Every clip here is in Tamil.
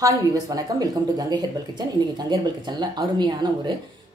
ஹாய் வியூவர்ஸ் வணக்கம். Welcome to Gangai herbal kitchen இன்னைக்கு கங்கை ஹெர்பல் கிச்சனில் அருமையான ஒரு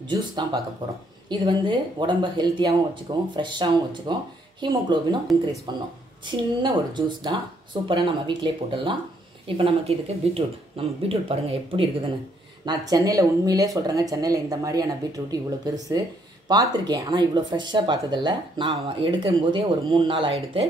ஜூஸ் தான் பார்க்க போகிறோம் இது வந்து உடம்ப ஹெல்த்தியாகவும் வச்சுக்கும் ஃப்ரெஷ்ஷாகவும் வச்சுக்கும். ஹீமோக்ளோபினும் இன்க்ரீஸ் பண்ணும். சின்ன ஒரு ஜூஸ் தான். சூப்பராக நம்ம வீட்டிலே போட்டுடலாம். இப்போ நமக்கு இதுக்கு பீட்ரூட் நம்ம பீட்ரூட் பாருங்கள் எப்படி இருக்குதுன்னு. நான் சென்னையில் உண்மையிலே சொல்கிறேங்க சென்னையில் இந்த மாதிரியான பீட்ரூட் இவ்வளோ பெருசு. பார்த்துருக்கேன் ஆனால் இவ்வளோ ஃப்ரெஷ்ஷாக பார்த்ததில்ல. நான் எடுக்கும் போதே ஒரு மூணு நாள் ஆகிடுது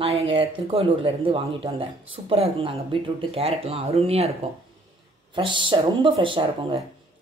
நான் எங்கள் திருக்கோயிலூர்லேருந்து வாங்கிட்டு வந்தேன். சூப்பராக இருக்குங்க அங்கே பீட்ரூட்டு கேரட்லாம் அருமையாக இருக்கும். ஃப்ரெஷ்ஷாக ரொம்ப ஃப்ரெஷ்ஷாக இருக்குங்க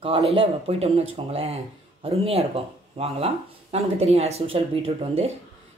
காலையில் போயிட்டோம்னு வச்சுக்கோங்களேன். அருமையாக இருக்கும். வாங்கலாம். நமக்கு தெரியும் ஆஸ் யூஷுவல் பீட்ரூட் வந்து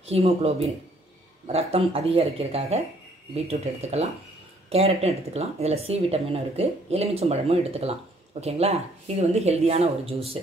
ஹீமோக்ளோபின் ரத்தம் அதிகரிக்கிறதுக்காக பீட்ரூட் எடுத்துக்கலாம். கேரட்டும் எடுத்துக்கலாம். இதில் சி விட்டமினும் இருக்குது எலுமிச்சம்பழமும் எடுத்துக்கலாம். ஓகேங்களா? இது வந்து ஹெல்தியான ஒரு ஜூஸு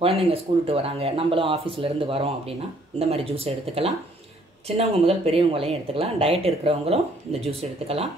குழந்தைங்க ஸ்கூல் விட்டு வராங்க. நம்மளும் ஆஃபீஸ்லேருந்து வரோம் அப்படின்னா இந்த மாதிரி ஜூஸ் எடுத்துக்கலாம். சின்னவங்க முதல் பெரியவங்க வரையும் எடுத்துக்கலாம். டயட் இருக்கிறவங்களும் இந்த ஜூஸ் எடுத்துக்கலாம்.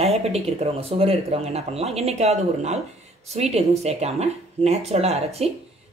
டயபெட்டிக் இருக்கிறவங்க சுகர் இருக்கிறவங்க என்ன பண்ணலாம்? என்றைக்காவது ஒரு நாள் ஸ்வீட் எதுவும் சேர்க்காம நேச்சுரலாக அரைச்சி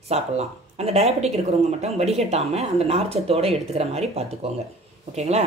சாப்பிட்லாம். அந்த டயபெட்டிக் இருக்கிறவங்க மட்டும் வடிகட்டாமல் அந்த நார்ச்சத்தோடு எடுத்துக்கிற மாதிரி பார்த்துக்கோங்க. ஓகேங்களா?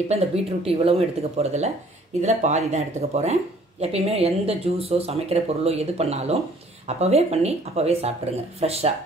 இப்போ இந்த பீட்ரூட் இவ்வளவும் எடுத்துக்க போகிறதில்ல இதில் பாதி தான் எடுத்துக்க போகிறேன் எப்பயுமே எந்த ஜூஸோ சமைக்கிற பொருளோ எது பண்ணாலும் அப்போவே பண்ணி அப்போவே சாப்பிட்ருங்க ஃப்ரெஷ்ஷாக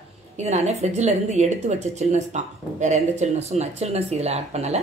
இது நான் ஃப்ரிட்ஜில் இருந்து எடுத்து வச்ச சில்னஸ் தான். வேறு எந்த சில்னஸும் நான் சில்னஸ் இதில் ஆட் பண்ணலை.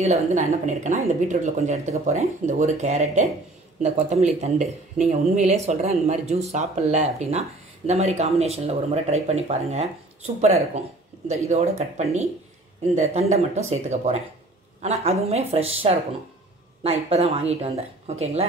இதில் வந்து நான் என்ன பண்ணியிருக்கேன்னா இந்த பீட்ரூட்டில் கொஞ்சம் எடுத்துக்க போகிறேன் இந்த ஒரு கேரட்டு இந்த கொத்தமல்லி தண்டு. நீங்கள் உண்மையிலே சொல்கிறேன் இந்த மாதிரி ஜூஸ் சாப்பிட்ல அப்படின்னா இந்த மாதிரி காம்பினேஷனில் ஒரு முறை ட்ரை பண்ணி பாருங்கள் சூப்பராக இருக்கும். இந்த இதோட கட் பண்ணி இந்த தண்டை மட்டும் சேர்த்துக்க போகிறேன் ஆனால் அதுவுமே ஃப்ரெஷ்ஷாக இருக்கணும். நான் இப்போ தான் வாங்கிட்டு வந்தேன். ஓகேங்களா?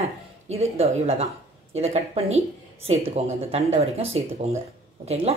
இது இதோ இவ்வளோ தான் இதை கட் பண்ணி சேர்த்துக்கோங்க. இந்த தண்டை வரைக்கும் சேர்த்துக்கோங்க. ஓகேங்களா?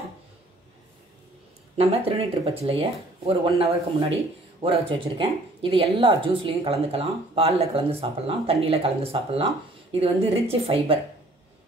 நம்ம திருநீற்று பச்சிலையை ஒரு ஒன் ஹவருக்கு முன்னாடி ஊற வச்சு வச்சுருக்கேன். இது எல்லா ஜூஸ்லேயும் கலந்துக்கலாம். பாலில் கலந்து சாப்பிட்லாம். தண்ணியில் கலந்து சாப்பிட்லாம். இது வந்து ரிச் ஃபைபர்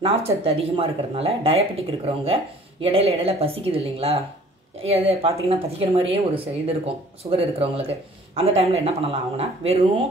நார்ச்சத்து அதிகமாக இருக்கிறதுனால டயபெட்டிக் இருக்கிறவங்க இடையில இடையில பசிக்குது இல்லைங்களா? அது பார்த்தீங்கன்னா பசிக்கிற மாதிரியே ஒரு இது இருக்கும். சுகர் இருக்கிறவங்களுக்கு. அந்த டைமில் என்ன பண்ணலாம் அவங்கன்னா வெறும்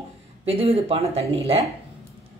வெது வெதுப்பான தண்ணியில்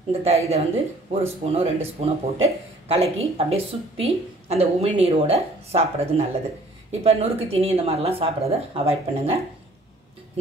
இந்த த இதை வந்து ஒரு ஸ்பூனோ ரெண்டு ஸ்பூனோ போட்டு கலக்கி அப்படியே சுப்பி அந்த உமிழ்நீரோட சாப்பிட்றது நல்லது. இப்போ நொறுக்கு தீனி இந்த மாதிரிலாம் சாப்பிட்றத அவாய்ட் பண்ணுங்கள்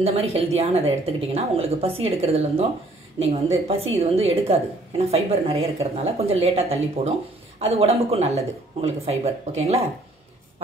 இந்த மாதிரி ஹெல்த்தியானதை எடுத்துக்கிட்டிங்கன்னா உங்களுக்கு பசி எடுக்கிறதுலேருந்தும் நீங்கள் வந்து பசி இது வந்து எடுக்காது. ஏன்னா ஃபைபர் நிறைய இருக்கிறதுனால கொஞ்சம் லேட்டாக தள்ளி போடும். அது உடம்புக்கும் நல்லது உங்களுக்கு ஃபைபர் ஓகேங்களா?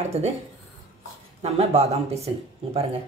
அடுத்தது நம்ம பாதாம் பிசின். பாருங்கள்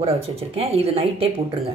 ஊற வச்சு வச்சுருக்கேன். இது நைட்டே போட்டுருங்க.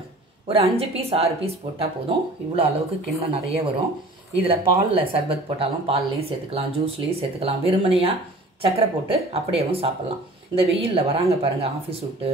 ஒரு அஞ்சு பீஸ் ஆறு பீஸ் போட்டால் போதும். இவ்வளோ அளவுக்கு கிண்ணம் நிறைய வரும். இதில் பாலில் சர்பத் போட்டாலும் பால்லையும் சேர்த்துக்கலாம் ஜூஸ்லேயும் சேர்த்துக்கலாம். வெறுமனையாக சக்கரை போட்டு அப்படியேவும் சாப்பிட்லாம். இந்த வெயிலில் வராங்க பாருங்கள் ஆஃபீஸ் விட்டு.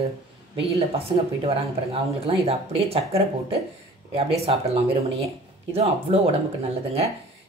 வெயிலில் பசங்க போயிட்டு வராங்க பாருங்கள் அவங்களுக்குலாம் இதை அப்படியே சக்கரை போட்டு அப்படியே சாப்பிடலாம் வெறுமனையே இதுவும் அவ்வளோ உடம்புக்கு நல்லதுங்க.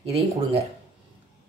இதையும் கொடுங்க.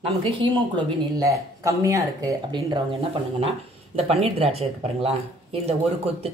நமக்கு ஹீமோகுளோபின் இல்லை கம்மியாக இருக்குது அப்படின்றவங்க என்ன பண்ணுங்கன்னா இந்த பன்னீர் திராட்சை இருக்குது பாருங்களா இந்த ஒரு கொத்து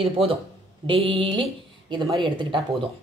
இது போதும். டெய்லி இது மாதிரி எடுத்துக்கிட்டால் போதும்.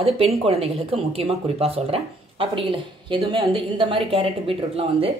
அது பெண் குழந்தைகளுக்கு முக்கியமாக குறிப்பாக சொல்கிறேன் அப்படி இல்லை எதுவுமே வந்து இந்த மாதிரி கேரட் பீட்ரூட்லாம் வந்து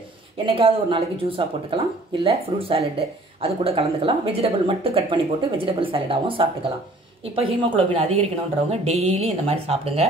என்னைக்காவது ஒரு நாளைக்கு ஜூஸாக போட்டுக்கலாம். இல்லை ஃப்ரூட் சாலட்டு அது கூட கலந்துக்கலாம். வெஜிடபிள் மட்டும் கட் பண்ணி போட்டு வெஜிடபிள் சாலடாகவும் சாப்பிட்டுக்கலாம். இப்போ ஹீமோக்ளோபின் அதிகரிக்கணுன்றவங்க டெய்லி இந்த மாதிரி சாப்பிடுங்க.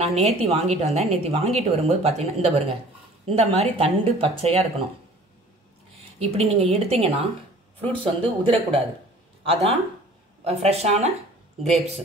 நான் நேத்தி வாங்கிட்டு வந்தேன். நேத்தி வாங்கிட்டு வரும்போது பார்த்தீங்கன்னா இந்த பாருங்க இந்த மாதிரி தண்டு பச்சையாக இருக்கணும். இப்படி நீங்கள் எடுத்தீங்கன்னா ஃப்ரூட்ஸ் வந்து உதிரக்கூடாது. அதான் ஃப்ரெஷ்ஷான கிரேப்ஸு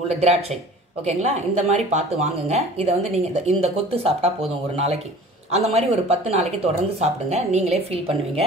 உள்ள திராட்சை. ஓகேங்களா இந்த மாதிரி பார்த்து வாங்குங்க. இதை வந்து நீங்கள் இந்த கொத்து சாப்பிட்டா போதும் ஒரு நாளைக்கு. அந்த மாதிரி ஒரு பத்து நாளைக்கு தொடர்ந்து சாப்பிடுங்க. நீங்களே ஃபீல் பண்ணுவீங்க.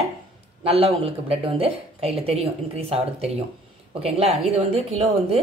நல்லா உங்களுக்கு ப்ளட் வந்து கையில் தெரியும் இன்க்ரீஸ் ஆகிறது தெரியும். ஓகேங்களா இது வந்து கிலோ வந்து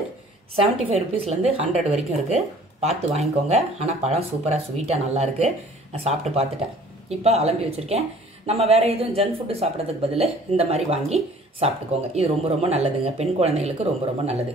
செவன்ட்டி ஃபைவ் ருபீஸ்லேருந்து ஹண்ட்ரட் வரைக்கும் இருக்குது பார்த்து வாங்கிக்கோங்க. ஆனால் பழம் சூப்பராக ஸ்வீட்டாக நல்லா இருக்குது நான் சாப்பிட்டு பார்த்துட்டேன். இப்போ அலம்பி வச்சுருக்கேன். நம்ம வேறு எதுவும் ஜங்க் ஃபுட்டு சாப்பிட்றதுக்கு பதில் இந்த மாதிரி வாங்கி சாப்பிட்டுக்கோங்க. இது ரொம்ப ரொம்ப நல்லதுங்க. பெண் குழந்தைகளுக்கு ரொம்ப ரொம்ப நல்லது.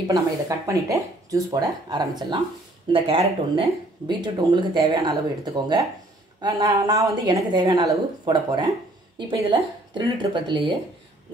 இப்போ நம்ம இதை கட் பண்ணிவிட்டு ஜூஸ் போட ஆரம்பிச்சிடலாம். இந்த கேரட் ஒன்று பீட்ரூட் உங்களுக்கு தேவையான அளவு எடுத்துக்கோங்க. நான் நான் வந்து எனக்கு தேவையான அளவு போட போகிறேன் இப்போ இதில் திருநூற்றுப்பத்துலேயே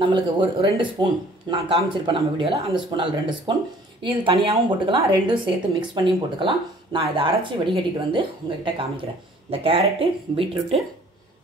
நம்மளுக்கு ஒரு ரெண்டு ஸ்பூன் நான் காமிச்சிருப்பேன் நம்ம வீடியோவில் அந்த ஸ்பூனால் ரெண்டு ஸ்பூன். இது தனியாகவும் போட்டுக்கலாம் ரெண்டும் சேர்த்து மிக்ஸ் பண்ணியும் போட்டுக்கலாம். நான் இதை அரைச்சி வடிகட்டிட்டு வந்து உங்ககிட்ட காமிக்கிறேன். இந்த கேரட்டு பீட்ரூட்டு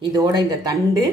இதோட இந்த தண்டு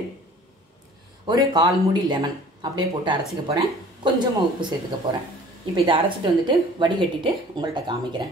ஒரு கால் முடி லெமன் அப்படியே போட்டு அரைச்சிக்க போகிறேன் கொஞ்சமாக உப்பு சேர்த்துக்க போகிறேன் இப்போ இதை அரைச்சிட்டு வந்துட்டு வடிகட்டிட்டு உங்கள்கிட்ட காமிக்கிறேன்.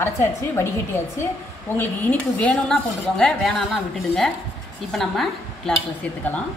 அரைச்சாச்சு வடிகட்டியாச்சு. உங்களுக்கு இனிப்பு வேணும்னா போட்டுக்கோங்க வேணாம்னா விட்டுடுங்க. இப்போ நம்ம கிளாஸில் சேர்த்துக்கலாம்.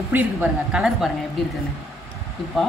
எப்படி இருக்குது பாருங்கள் கலர் பாருங்கள் எப்படி இருக்குதுன்னு இப்போ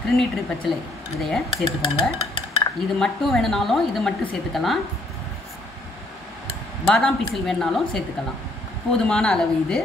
கிருநீற்று பச்சிலை இதைய சேர்த்துக்கோங்க. இது மட்டும் வேணுனாலும் இது மட்டும் சேர்த்துக்கலாம். பாதாம் பீசில் வேணுனாலும் சேர்த்துக்கலாம். போதுமான அளவு இது.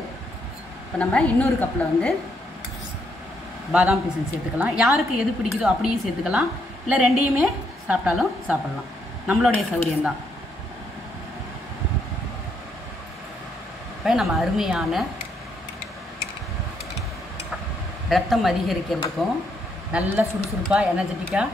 இப்போ நம்ம இன்னொரு கப்பில் வந்து பாதாம் பீசல் சேர்த்துக்கலாம். யாருக்கு எது பிடிக்குதோ அப்படியும் சேர்த்துக்கலாம். இல்லை ரெண்டையுமே சாப்பிட்டாலும் சாப்பிட்லாம். நம்மளுடைய சௌரியம்தான். இப்போ நம்ம அருமையான ரத்தம் அதிகரிக்கிறதுக்கும் நல்ல சுறுசுறுப்பாக எனர்ஜெட்டிக்காக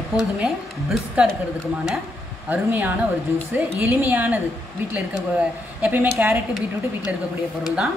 எப்போதுமே பிரிஸ்காக இருக்கிறதுக்குமான அருமையான ஒரு ஜூஸு. எளிமையானது. வீட்டில் இருக்க எப்பயுமே கேரட்டு பீட்ரூட்டு வீட்டில் இருக்கக்கூடிய பொருள் தான்.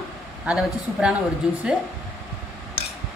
அதை வச்சு சூப்பரான ஒரு ஜூஸு.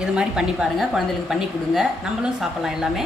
இது மாதிரி பண்ணி பாருங்கள் குழந்தைகளுக்கு பண்ணி கொடுங்க. நம்மளும் சாப்பிட்லாம் எல்லாமே.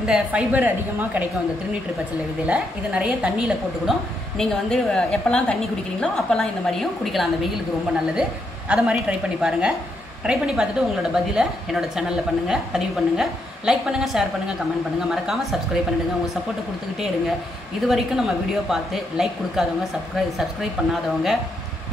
இந்த ஃபைபர் அதிகமாக கிடைக்கும் இந்த திருநீற்று பச்சளை விதையில். இது நிறைய தண்ணியில் போட்டுக்கணும் நீங்கள் வந்து எப்போல்லாம் தண்ணி குடிக்கிறீங்களோ அப்போல்லாம் இந்த மாதிரியும் குடிக்கலாம். அந்த வெயிலுக்கு ரொம்ப நல்லது. அதை மாதிரி ட்ரை பண்ணி பாருங்கள் ட்ரை பண்ணி பார்த்துட்டு உங்களோட பதிலை என்னோட சேனலில் பண்ணுங்கள் பதிவு பண்ணுங்கள் லைக் பண்ணுங்கள் ஷேர் பண்ணுங்கள் கமெண்ட் பண்ணுங்கள் மறக்காமல் சப்ஸ்கிரைப் பண்ணிடுங்க. உங்கள் சப்போர்ட்டை கொடுத்துக்கிட்டே இருங்க. இது வரைக்கும் நம்ம வீடியோ பார்த்து லைக் கொடுக்காதவங்க சப்ஸ்கிரைப் சப்ஸ்கிரைப் பண்ணாதவங்க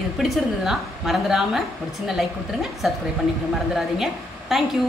இது பிடிச்சிருந்ததுன்னா மறந்துடாமல் ஒரு சின்ன லைக் கொடுத்துருங்க சப்ஸ்கிரைப் பண்ணிக்க மறந்துடாதீங்க. தேங்க்யூ